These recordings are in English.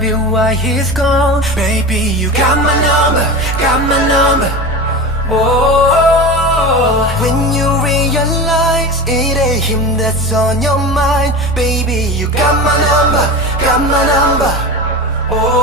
love you while he's gone Baby, you got my number, got my number Whoa. When you realize it ain't him that's on your mind Baby, you got my number, got my number Oh.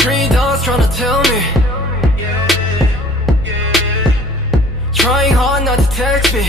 Three dogs trying to tell me Trying hard not to text me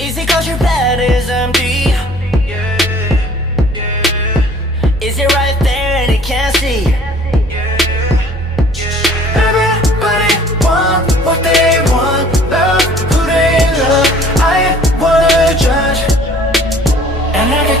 Is it cause your bed is empty?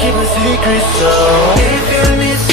keep a secret so If you miss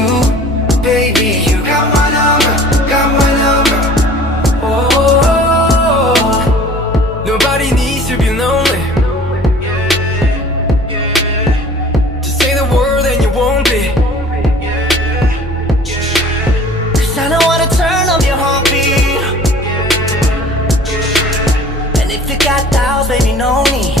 out, baby, know me.